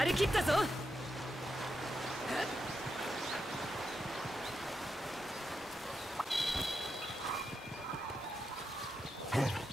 やりきったぞ。えっ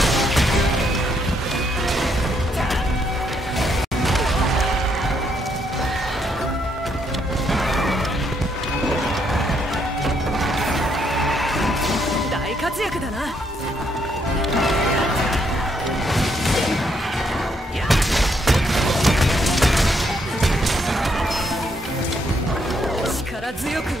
強く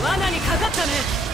罠にかかったね。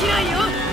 きないよ。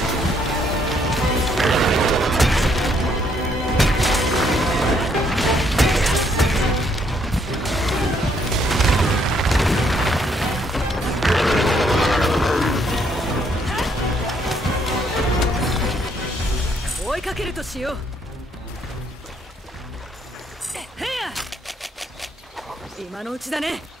今のうちだね。